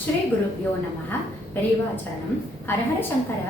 ஸ்ரீ குருப்யோ நம பெரியவாச்சரணம் ஹரஹர சங்கர.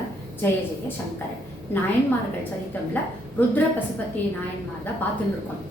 ஜெய ஜெய சங்கர. நாயன்மார்கள் சரித்தம்ல ருத்ர பசுபதி நாயன்மார் தான் பார்த்துன்னு இருக்கோம்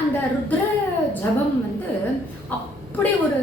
அந்த ருத்ர ஜபம் வந்து அப்படி ஒரு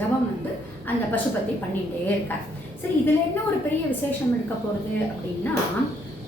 ஜபம் வந்து அந்த பசுபதி பண்ணிகிட்டே இருக்கார். சரி இதில் என்ன ஒரு பெரிய விசேஷம் இருக்க போகிறது அப்படின்னா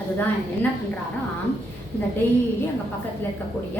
அதுதான் என்ன பண்ணுறாராம் இந்த டெய்லி அங்கே பக்கத்தில் இருக்கக்கூடிய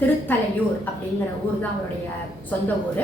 திருத்தலையூர் அப்படிங்கிற ஊர் தான் அவருடைய சொந்த ஊர்.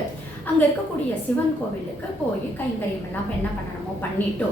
அங்கே இருக்கக்கூடிய சிவன் கோவிலுக்கு போய் கைங்கரியம் எல்லாம் என்ன பண்ணணுமோ பண்ணிட்டோ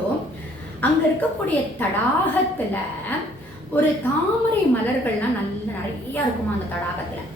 அங்கே இருக்கக்கூடிய தடாகத்தில் ஒரு தாமரை மலர்கள்லாம் நல்ல நிறையா இருக்குமா அந்த தடாகத்தில்.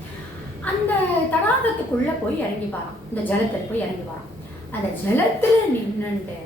அந்த தடாகத்துக்குள்ளே போய் இறங்கி வரான். இந்த ஜலத்தில் போய் இறங்கி வரான். அந்த ஜலத்தில் நின்றுட்டு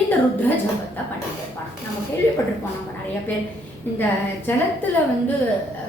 இந்த ருத்ர ஜபத்தை பண்ணிட்டு இருப்பாங்க நம்ம கேள்விப்பட்டிருப்போம் நம்ம நிறைய பேர். இந்த ஜலத்தில் வந்து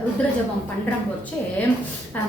ருத்ர ஜபம் பண்ணுற போச்சு.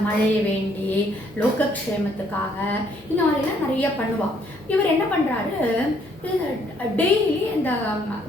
மழையை வேண்டி லோகக்ஷேமத்துக்காக இந்த மாதிரிலாம் நிறைய பண்ணுவான் இவர் என்ன பண்ணுறாரு டெய்லி இந்த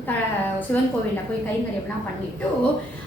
த- சிவன் கோவிலில் போய் கைங்கரியம்லாம் பண்ணிவிட்டு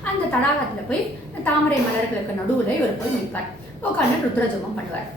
அந்த தடாகத்தில் போய் தாமரை மலர்களுக்கு நடுவில் இவர் போய் நிற்பார். உட்காந்து ருத்ர ஜபம் பண்ணுவார்.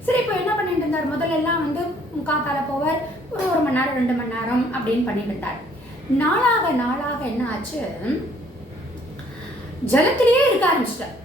சரி இப்போ என்ன பண்ணிட்டு இருந்தார்? முதல்ல எல்லாம் வந்து காத்தால போவார். ஒரு ஒரு மணி நேரம் ரெண்டு மணி நேரம் அப்படின்னு பண்ணிட்டு இருந்தார். நாளாக நாளாக என்ன ஆச்சு? ஜலத்திலேயே இருக்க ஆரம்பிச்சிட்டார்.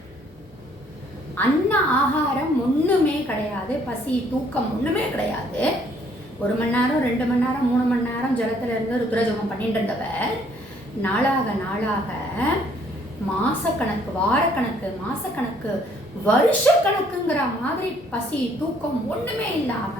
அன்ன ஆகாரம் ஒண்ணுமே கிடையாது பசி தூக்கம் ஒண்ணுமே கிடையாது. ஒரு மணி நேரம் ரெண்டு மணி நேரம் மூணு மணி நேரம் ஜலத்துல இருந்து ருத்ரஜபம் பண்ணிட்டு இருந்தவர். நாளாக நாளாக மாசக்கணக்கு வாரக்கணக்கு மாசக்கணக்கு வருஷக்கணக்குங்கிற மாதிரி பசி தூக்கம் ஒண்ணுமே இல்லாம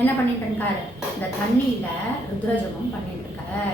என்ன பண்ணிட்டு இருக்காரு? இந்த தண்ணியில ருத்ரஜபம் பண்ணிட்டு இருக்காரு.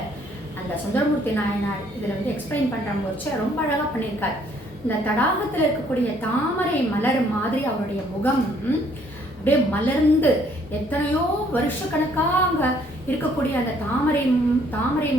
அந்த சுந்தரமூர்த்தி நாயனார் இதில் வந்து எக்ஸ்பிளைன் பண்ணுற முயற்சி ரொம்ப அழகாக பண்ணியிருக்கார். இந்த தடாகத்தில் இருக்கக்கூடிய தாமரை மலர் மாதிரி அவருடைய முகம் அப்படியே மலர்ந்து எத்தனையோ வருஷக்கணக்காக அங்கே இருக்கக்கூடிய அந்த தாமரை தாமரை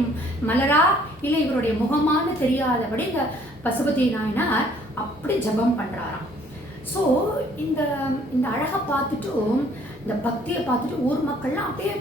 மலரா இல்லை இவருடைய முகமானு தெரியாதபடி இந்த பசுபதி நாயனார் அப்படி ஜெபம் பண்ணுறாராம் ஸோ இந்த இந்த அழகை பார்த்துட்டும் இந்த பக்தியை பார்த்துட்டு ஊர் மக்கள்லாம் அப்படியே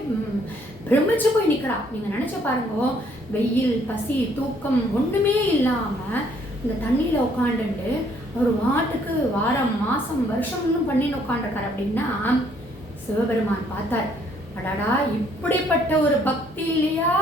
பிரமிச்சு போய் நிற்கிறா நீங்கள் நினச்சி பாருங்க வெயில் பசி தூக்கம் ஒன்றுமே இல்லாமல் இந்த தண்ணியில் உட்காந்துட்டு ஒரு மாட்டுக்கு வாரம் மாதம் வருஷம்னு பண்ணின்னு உட்காந்துருக்காரு அப்படின்னா சிவபெருமான் பார்த்தார். அடாடா இப்படிப்பட்ட ஒரு பக்தி இல்லையா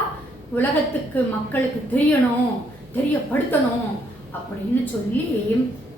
உலகத்துக்கு மக்களுக்கு தெரியணும் தெரியப்படுத்தணும் அப்படின்னு சொல்லி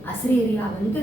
அசிரேரியா வந்து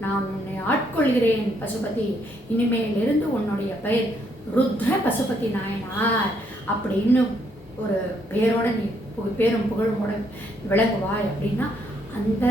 நான் உன்னை ஆட்கொள்கிறேன் பசுபதி. இனிமேலிருந்து உன்னுடைய பெயர் ருத்ர பசுபதி நாயனார் அப்படின்னு ஒரு பெயரோட நீ பு- பேரும் புகழும் விளங்குவாய் அப்படின்னா அந்த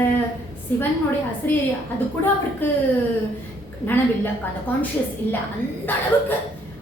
சிவனுடைய அசிரியர் அது கூட அவருக்கு நனவில்லை அந்த கான்ஷியஸ் இல்லை அந்த அளவுக்கு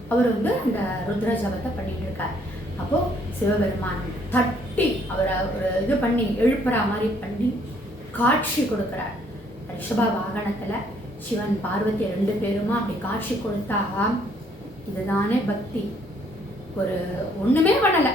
அவர் வந்து அந்த ருத்ர ஜபத்தை பண்ணிட்டு இருக்கார். அப்போ சிவபெருமான் தட்டி அவரை ஒரு இது பண்ணி எழுப்புற மாதிரி பண்ணி காட்சி கொடுக்குறார். ரிஷப வாகனத்தில் சிவன் பார்வதி ரெண்டு பேருமா அப்படி காட்சி கொடுத்தா இதுதானே பக்தி. ஒரு ஒன்றுமே பண்ணலை.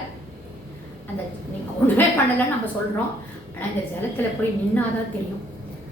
அந்த நீங்கள் ஒன்றுமே பண்ணலைன்னு நம்ம சொல்கிறோம் ஆனால் இந்த ஜலத்தில் போய் நின்னாதான் தெரியும்.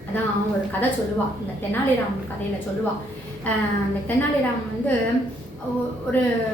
அதான் ஒரு கதை சொல்லுவாள் இந்த தெனாலிராமன் கதையில் சொல்லுவாள் இந்த தெனாலிராம் தெனாலிராமன் வந்து ஒரு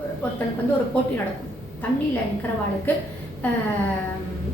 ஒரு- ஒருத்தனுக்கு வந்து ஒரு போட்டி நடக்கும். தண்ணியில் நிற்கிறவாளுக்கு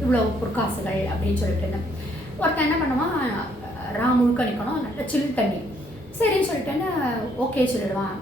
இவ்வளோ பொற்காசுகள் அப்படின்னு சொல்லிட்டு இருந்தேன். ஒருத்தன் என்ன பண்ணுவான்? ரா முழுக்க நிற்கணும் நல்ல சில் தண்ணி. சரின்னு சொல்லிட்டேன்னு ஓகே சொல்லிடுவான்.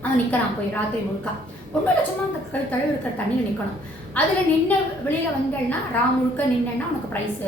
அவன் நிற்கிறான் போய் ராத்திரி முழுக்கா. ஒன்றும் இல்லை சும்மா அந்த க- தழுவு இருக்கிற தண்ணியில் நிற்கணும் அதில் நின்று வெளியில் வந்தேன்னா ரா முழுக்க நின்னேன்னா உனக்கு ப்ரைஸ்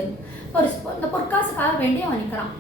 ஒரு அந்த இந்த பொற்காசுக்காக வேண்டி அவன் நிற்கிறான்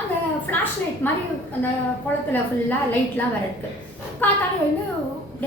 அந்த ஃப்ளாஷ் லைட் மாதிரி அந்த குளத்துல ஃபுல்லாக லைட்லாம் வர இருக்குது காத்தாலே வந்து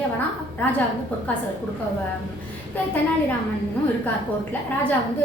அப்படியே ராஜா வந்து பொற்காசுகள் கொடுக்க தெனாலிராமனும் இருக்கார் கோர்ட்டில் ராஜா வந்து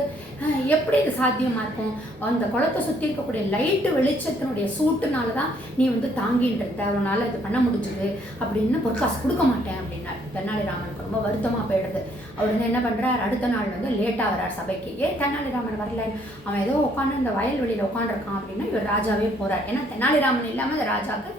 எப்படி இது சாத்தியமாக இருக்கும்? அந்த குளத்தை சுற்றி இருக்கக்கூடிய லைட்டு வெளிச்சத்தினுடைய சூட்டுனால தான் நீ வந்து தாங்கிட்டு இருந்த உன்னால் இது பண்ண முடிஞ்சது அப்படின்னு பொற்காசு கொடுக்க மாட்டேன் அப்படின்னாரு. தென்னாலிராமனுக்கு ரொம்ப வருத்தமாக போயிடுது. அவர் வந்து என்ன பண்ணுறார் அடுத்த நாள் வந்து லேட்டாக வரார் சபைக்கு. ஏன் தெனாலிராமன் வரல. அவன் ஏதோ உட்காந்து இந்த வயல்வெளியில் உட்காந்துருக்கான் அப்படின்னா இவர் ராஜாவே போகிறார் ஏன்னா தெனாலிராமன் இல்லாமல் ராஜாவுக்கு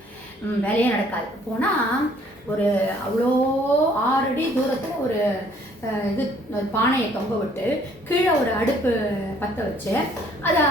வேலையே நடக்காது. போனால் ஒரு அவ்வளோ ஆறடி தூரத்தில் ஒரு இது ஒரு பானையை தொங்க விட்டு கீழே ஒரு அடுப்பு பற்ற வச்சு அதை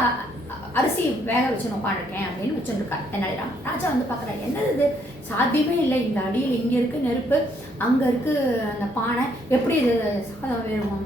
அரிசி வேக வச்சு உட்காந்துருக்கேன் அப்படின்னு வச்சுருக்காரு. தெனாலிராமன் ராஜா வந்து பார்க்குறாரு என்னது இது? சாத்தியமே இல்லை. இந்த அடியில் இங்கே இருக்குது நெருப்பு அங்கே இருக்குது அந்த பானை. எப்படி இது சாதம்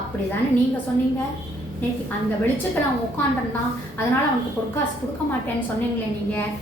அப்படி தானே நீங்கள் சொன்னீங்க. நேற்று அந்த வெளிச்சத்தில் அவன் உட்காண்டிருந்தான் அதனால் அவனுக்கு பொற்காசு கொடுக்க மாட்டேன்னு சொன்னீங்களே நீங்கள்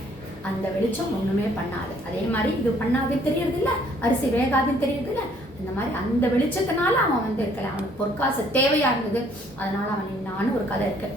அந்த வெளிச்சம் ஒன்றுமே பண்ணாது. அதே மாதிரி இது பண்ணாதே தெரியறது இல்லை அரிசி வேகாதுன்னு தெரியறது இல்லை அந்த மாதிரி அந்த வெளிச்சத்தினால அவன் வந்து இருக்கல. அவனுக்கு பொற்காசு தேவையா இருந்தது. அதனால அவன் நின்னான்னு ஒரு கதை இருக்கு.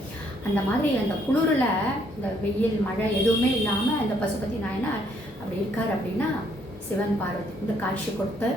அந்த மாதிரி அந்த குளிரில் இந்த வெயில் மழை எதுவுமே இல்லாமல் அந்த பசுபதி நாயனார் அப்படி இருக்கார் அப்படின்னா சிவன் பார்வதி இந்த காட்சி கொடுத்து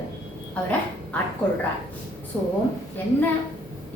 அவரை ஆட்கொள்கிறார் ஸோ என்ன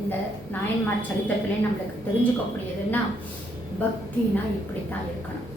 இந்த நாயன்மார் சரித்திரத்திலே நம்மளுக்கு தெரிஞ்சுக்கக்கூடியதுன்னா பக்தினா இப்படி தான் இருக்கணும்.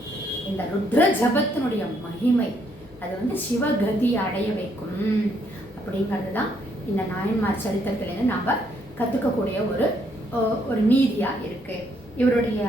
இந்த ருத்ர ஜபத்தினுடைய மகிமை. அது வந்து சிவகதி அடைய வைக்கும். அப்படிங்கிறது தான் இந்த நாயன்மார் சரித்திரத்திலேருந்து நாம் கற்றுக்கக்கூடிய ஒரு ஒரு நீதியாக இருக்குது இவருடைய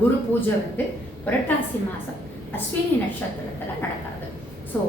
குரு பூஜை வந்து புரட்டாசி மாதம் அஸ்வினி நட்சத்திரத்தில் நடக்கிறது. ஸோ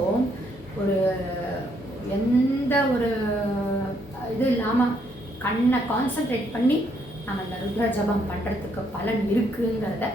ஒரு எந்த ஒரு இது இல்லாமல் கண்ணை கான்சென்ட்ரேட் பண்ணி நம்ம இந்த ருத்ர ஜபம் பண்ணுறதுக்கு பலன் இருக்குங்கிறத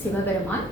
சிவபெருமான்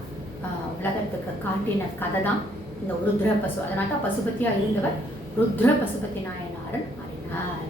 உலகத்துக்கு காட்டின கதை தான் இந்த ருத்ர பசு. அதனால தான் பசுபதியாக இருந்தவர் ருத்ர பசுபதி நாயனாரன் மாறினார்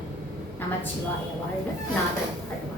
நமச்சிவாய வாழ்க நாதன் வாழ்வார்